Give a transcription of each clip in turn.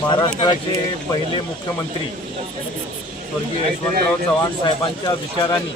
महाराष्ट्राचे पहिले मुख्यमंत्री स्वर्गीय यशवंतराव चव्हाण साहेबांच्या विचारांनी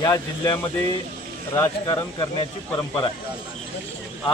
या जिल्ह्यामध्ये राजकारण करण्याची परंपरा आहे.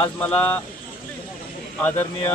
आज मला आदरणीय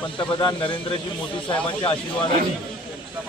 पंतप्रधान नरेंद्रजी मोदी साहेबांच्या आशीर्वादाने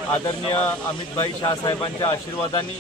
आदरणीय अमितभाई शाह साहेबांच्या आशीर्वादाने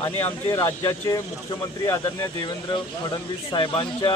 आणि आमचे राज्याचे मुख्यमंत्री आदरणीय देवेंद्र फडणवीस साहेबांच्या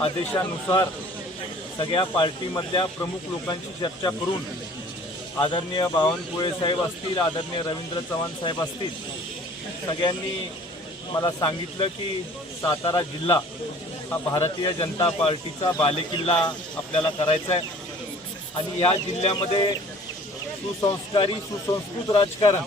आदेशानुसार सगळ्या पार्टीमधल्या प्रमुख लोकांची चर्चा करून आदरणीय बावनकुळे साहेब असतील आदरणीय रवींद्र चव्हाण साहेब असतील सगळ्यांनी मला सांगितलं की सातारा जिल्हा हा भारतीय जनता पार्टीचा बालेकिल्ला आपल्याला करायचा आहे आणि या जिल्ह्यामध्ये सुसंस्कारी सुसंस्कृत राजकारण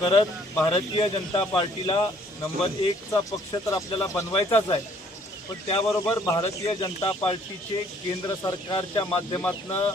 करत भारतीय जनता पार्टीला नंबर एकचा पक्ष तर आपल्याला बनवायचाच आहे. पण त्याबरोबर भारतीय जनता पार्टीचे केंद्र सरकारच्या माध्यमातनं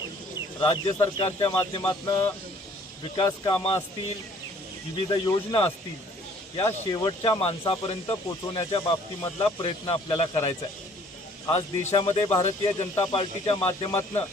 राज्य सरकारच्या माध्यमातनं विकास कामं असतील विविध योजना असतील या शेवटच्या माणसापर्यंत पोचवण्याच्या बाबतीमधला प्रयत्न आपल्याला करायचा आहे. आज देशामध्ये भारतीय जनता पार्टीच्या माध्यमातनं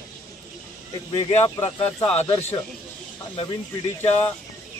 एक वेगळ्या प्रकारचा आदर्श हा नवीन पिढीच्या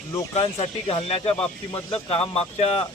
लोकांसाठी घालण्याच्या बाबतीमधलं काम मागच्या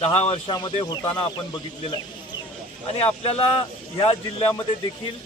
दहा वर्षामध्ये होताना आपण बघितलेलं आहे. आणि आपल्याला ह्या जिल्ह्यामध्ये देखील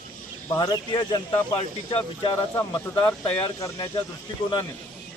भारतीय जनता पार्टीच्या विचाराचा मतदार तयार करण्याच्या दृष्टिकोनाने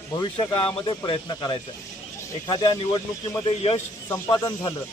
भविष्य काळामध्ये प्रयत्न करायचा आहे. एखाद्या निवडणुकीमध्ये यश संपादन झालं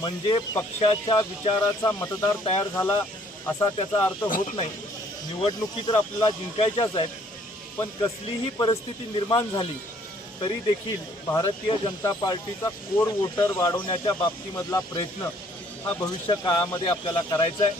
म्हणजे पक्षाच्या विचाराचा मतदार तयार झाला असा त्याचा अर्थ होत नाही. निवडणुकी तर आपल्याला जिंकायच्याच आहेत पण कसलीही परिस्थिती निर्माण झाली तरी देखील भारतीय जनता पार्टीचा कोर वोटर वाढवण्याच्या बाबतीमधला प्रयत्न हा भविष्य काळामध्ये आपल्याला करायचा आहे.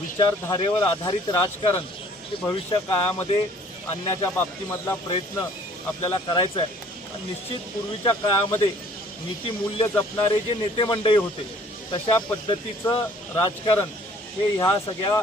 विचारधारेवर आधारित राजकारण हे भविष्य काळामध्ये आणण्याच्या बाबतीमधला प्रयत्न आपल्याला करायचा आहे. निश्चित पूर्वीच्या काळामध्ये नीतीमूल्य जपणारे जे नेते मंडळी होते तशा पद्धतीचं राजकारण हे ह्या सगळ्या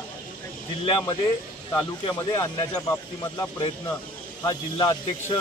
जिल्ह्यामध्ये तालुक्यामध्ये आणण्याच्या बाबतीमधला प्रयत्न हा जिल्हा अध्यक्ष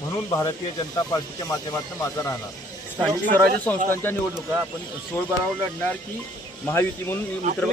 म्हणून भारतीय जनता पार्टीच्या माध्यमातून माझा राहणार. स्थानिक स्वराज्य संस्थांच्या निवडणुका आपण सोळ बारावर लढणार की महायुती म्हणून मित्र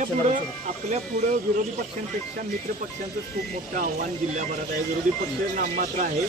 आपल्या पुढं विरोधी पक्षांपेक्षा मित्र पक्षांचं खूप मोठं आव्हान जिल्ह्याभरात आहे. विरोधी पक्ष नाममात्र आहे.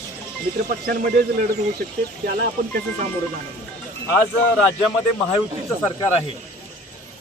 मित्र पक्षांमध्येच लढत होऊ शकते. त्याला आपण कसं सामोरं जाणार? आज राज्यामध्ये महायुतीचं सरकार आहे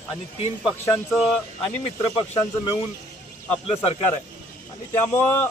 आणि तीन पक्षांचं आणि मित्र पक्षांचं मिळून आपलं सरकार आहे. आणि त्यामुळं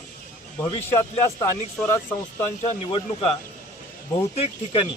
भविष्यातल्या स्थानिक स्वराज संस्थांच्या निवडणुका बहुतेक ठिकाणी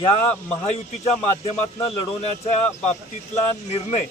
या महायुतीच्या माध्यमातून लढवण्याच्या बाबतीतला निर्णय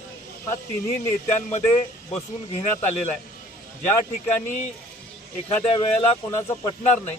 हा तिन्ही नेत्यांमध्ये बसून घेण्यात आलेला आहे. ज्या ठिकाणी एखाद्या वेळेला कोणाचं पटणार नाही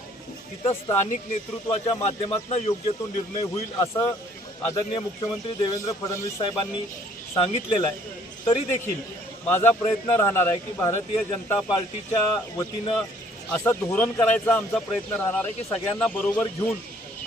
तिथं स्थानिक नेतृत्वाच्या माध्यमातून योग्य तो निर्णय होईल असं आदरणीय मुख्यमंत्री देवेंद्र फडणवीस साहेबांनी सांगितलेलं आहे. तरी देखील माझा प्रयत्न राहणार आहे की भारतीय जनता पार्टीच्या वतीनं असं धोरण करायचा आमचा प्रयत्न राहणार आहे की सगळ्यांना बरोबर घेऊन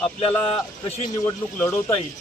आपल्याला कशी निवडणूक लढवता येईल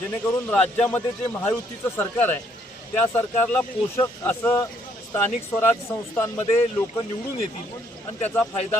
जेणेकरून राज्यामध्ये जे महायुतीचं सरकार आहे त्या सरकारला पोषक असं स्थानिक स्वराज संस्थांमध्ये लोक निवडून येतील आणि त्याचा फायदा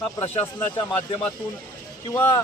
हा प्रशासनाच्या माध्यमातून किंवा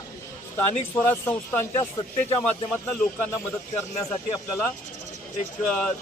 स्थानिक स्वराज संस्थांच्या सत्तेच्या माध्यमातून लोकांना मदत करण्यासाठी आपल्याला एक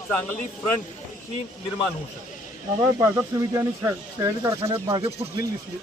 चांगली फ्रंट ही निर्माण होऊ शकते. बाबा बाजार समिती आणि शहरी कारखान्यात मागे फुटलेली दिसली.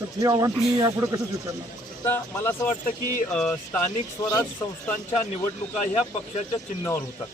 तर ते आव्हान तुम्ही यापुढे कसं स्वीकारणार? आता मला असं वाटतं की अ, स्थानिक स्वराज संस्थांच्या निवडणुका ह्या पक्षाच्या चिन्हावर होतात.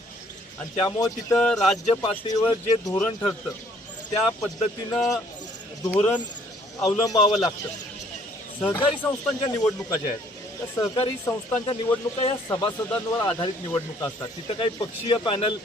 आणि त्यामुळं तिथं राज्य पातळीवर जे धोरण ठरतं त्या पद्धतीनं धोरण अवलंबावं लागतं. सहकारी संस्थांच्या निवडणुका ज्या आहेत त्या सहकारी संस्थांच्या निवडणुका या सभासदांवर आधारित निवडणुका असतात. तिथं काही पक्षीय पॅनल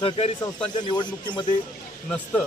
सहकारी संस्थांच्या निवडणुकीमध्ये नसतं.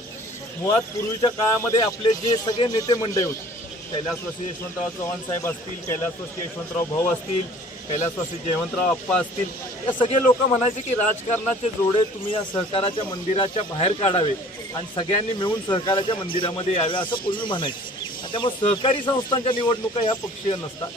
मुळात पूर्वीच्या काळामध्ये आपले जे सगळे नेते मंडळी होते कैलासवासी यशवंतराव चव्हाण साहेब असतील कैलासवासी यशवंतराव भाऊ असतील कैलासवासी जयवंतराव अप्पा असतील या सगळे लोक म्हणायचे की राजकारणाचे जोडे तुम्ही या सहकाराच्या मंदिराच्या बाहेर काढावे आणि सगळ्यांनी मिळून सहकाराच्या मंदिरामध्ये यावे असं पूर्वी म्हणायचे. त्यामुळे सहकारी संस्थांच्या निवडणुका ह्या पक्षीय नसतात.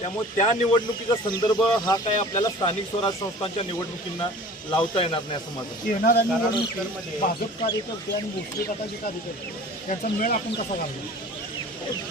त्यामुळे त्या निवडणुकीचा संदर्भ हा काय आपल्याला स्थानिक स्वराज संस्थांच्या निवडणुकींना लावता येणार नाही असं माझं. येणाऱ्या निवडणुकीत भाजप कार्यकर्ते आणि भोसले गटाचे कार्यकर्ते यांचा मेळ आपण कसा घालतो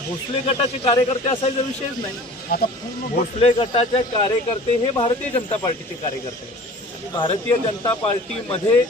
भोसले गटाचे कार्यकर्ते असायचा विषयच नाही. आता भोसले गटाचे कार्यकर्ते हे भारतीय जनता पार्टीचे कार्यकर्ते भारतीय जनता पार्टीमध्ये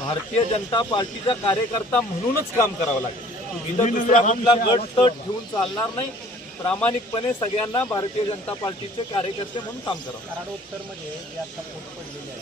भारतीय जनता पार्टीचा कार्यकर्ता म्हणूनच काम करावं लागेल. इथं दुसरा कुठला गट तट ठेवून चालणार नाही. प्रामाणिकपणे सगळ्यांना भारतीय जनता पार्टीचे कार्यकर्ते म्हणून काम करावं जे आता पोट पडलेले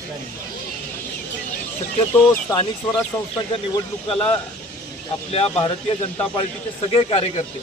planning आहे? शक्यतो स्थानिक स्वराज संस्थांच्या निवडणुकाला आपल्या भारतीय जनता पार्टीचे सगळे कार्यकर्ते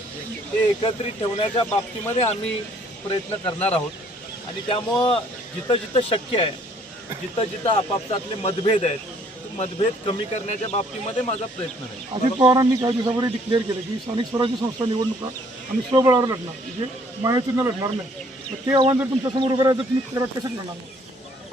ते एकत्रित ठेवण्याच्या बाबतीमध्ये आम्ही प्रयत्न करणार आहोत. आणि त्यामुळं जिथं जिथं शक्य आहे जिथं जिथं आपापसातले मतभेद आहेत मतभेद कमी करण्याच्या बाबतीमध्ये माझा प्रयत्न आहे. अजित पवारांनी काही दिवसापूर्वी डिक्लेअर केलं की स्थानिक स्वराज्य संस्था निवडणुका आम्ही स्वबळावर लढणार म्हणजे महायुतीनं लढणार नाही. तर ते आव्हान जर तुमच्यासमोर उभं राहिलं तर तुम्ही करा- कसं करणार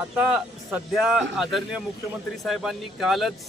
आता सध्या आदरणीय मुख्यमंत्री साहेबांनी कालच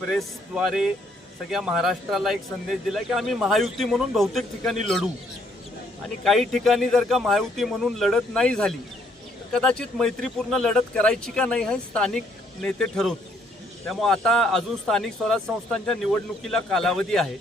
प्रेसद्वारे सगळ्या महाराष्ट्राला एक संदेश दिला की आम्ही महायुती म्हणून बहुतेक ठिकाणी लढू. आणि काही ठिकाणी जर का महायुती म्हणून लढत नाही झाली तर कदाचित मैत्रीपूर्ण लढत करायची का नाही हे स्थानिक नेते ठरवतील. त्यामुळे आता अजून स्थानिक स्वराज संस्थांच्या निवडणुकीला कालावधी आहे.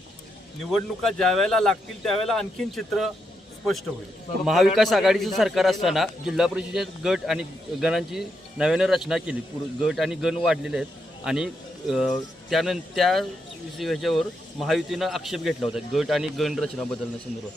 निवडणुका ज्या वेळेला लागतील त्यावेळेला आणखीन चित्र स्पष्ट होईल. महाविकास आघाडीचं सरकार असताना जिल्हा परिषदेत गट आणि गणांची नव्याने रचना केली. पूर गट आणि गण वाढलेले आहेत. आणि अं, त्यानंतर त्या ह्याच्यावर महायुतीनं आक्षेप घेतला होता गट आणि गण रचना बदलण्यासंदर्भात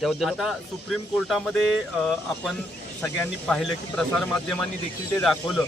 त्याबद्दल आता सुप्रीम कोर्टामध्ये आपण सगळ्यांनी पाहिलं की प्रसारमाध्यमांनी देखील ते दाखवलं.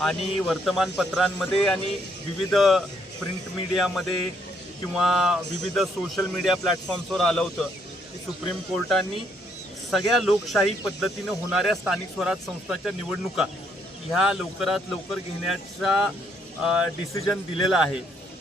आणि वर्तमानपत्रांमध्ये आणि विविध प्रिंट मीडियामध्ये किंवा विविध सोशल मीडिया प्लॅटफॉर्म्सवर आलं होतं की सुप्रीम कोर्टांनी सगळ्या लोकशाही पद्धतीनं होणाऱ्या स्थानिक स्वराज संस्थांच्या निवडणुका ह्या लवकरात लवकर घेण्याचा डिसिजन दिलेला आहे.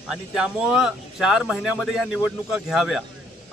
आणि त्यामुळं चार महिन्यामध्ये ह्या निवडणुका घ्याव्या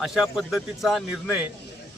अशा पद्धतीचा निर्णय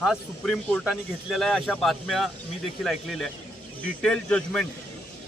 हा सुप्रीम कोर्टाने घेतलेला आहे अशा बातम्या मी देखील ऐकलेल्या आहे डिटेल जजमेंट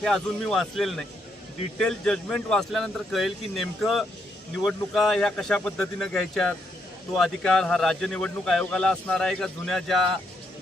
हे अजून मी वाचलेलं नाही. डिटेल जजमेंट वाचल्यानंतर कळेल की नेमकं निवडणुका ह्या कशा पद्धतीनं घ्यायच्या तो अधिकार हा राज्य निवडणूक आयोगाला असणार आहे का जुन्या ज्या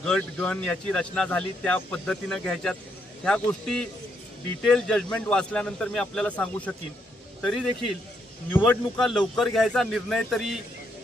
गट गण याची रचना झाली त्या पद्धतीनं घ्यायच्यात? ह्या गोष्टी डिटेल जजमेंट वाचल्यानंतर मी आपल्याला सांगू शकीन. तरी देखील निवडणुका लवकर घ्यायचा निर्णय तरी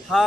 हा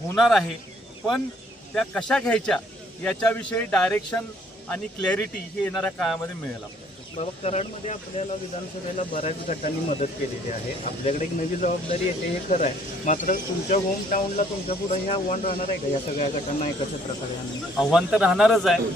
होणार आहे. पण त्या कशा घ्यायच्या याच्याविषयी डायरेक्शन आणि क्लॅरिटी हे येणाऱ्या काळामध्ये मिळेल आपल्याला. बाबा कराडमध्ये आपल्याला विधानसभेला बऱ्याच गटांनी मदत केलेली आहे. आपल्याकडे एक नवी जबाबदारी येते हे खरं आहे. मात्र तुमच्या होम टाऊनला तुमच्यापुढे हे आव्हान राहणार आहे का? या सगळ्या गटांना एकत्र प्रकारे आव्हान तर राहणारच आहे.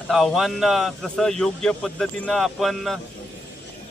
आता आव्हान कसं योग्य पद्धतीनं आपण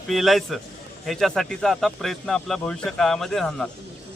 पेलायचं ह्याच्यासाठीचा आता प्रयत्न आपला भविष्य काळामध्ये राहणार.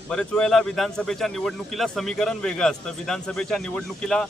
बरेच वेळेला विधानसभेच्या निवडणुकीला समीकरण वेगळं असतं. विधानसभेच्या निवडणुकीला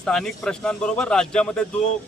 स्थानिक प्रश्नांबरोबर राज्यामध्ये जो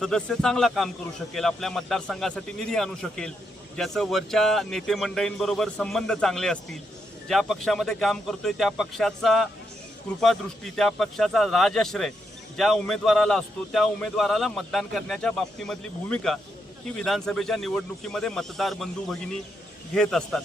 सदस्य चांगला काम करू शकेल आपल्या मतदारसंघासाठी निधी आणू शकेल ज्याचं वरच्या नेते मंडळींबरोबर संबंध चांगले असतील ज्या पक्षामध्ये काम करतोय त्या पक्षाचा कृपादृष्टी त्या पक्षाचा राजाश्रय ज्या उमेदवाराला असतो त्या उमेदवाराला मतदान करण्याच्या बाबतीमधली भूमिका की विधानसभेच्या निवडणुकीमध्ये मतदार बंधू भगिनी घेत असतात.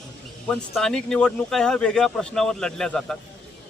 पण स्थानिक निवडणुका ह्या वेगळ्या प्रश्नावर लढल्या जातात.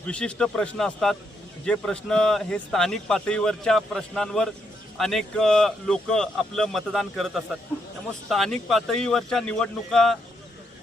विशिष्ट प्रश्न असतात. जे प्रश्न हे स्थानिक पातळीवरच्या प्रश्नांवर अनेक लोक आपलं मतदान करत असतात. त्यामुळे स्थानिक पातळीवरच्या निवडणुका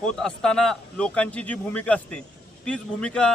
होत असताना लोकांची जी भूमिका असते तीच भूमिका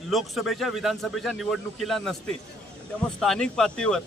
लोकसभेच्या विधानसभेच्या निवडणुकीला नसते. त्यामुळे स्थानिक पातळीवर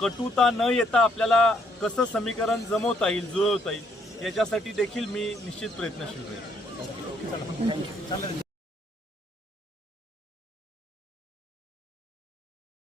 कटुता न येता आपल्याला कसं समीकरण जमवता येईल जुळवता येईल याच्यासाठी देखील मी निश्चित प्रयत्नशील राहील.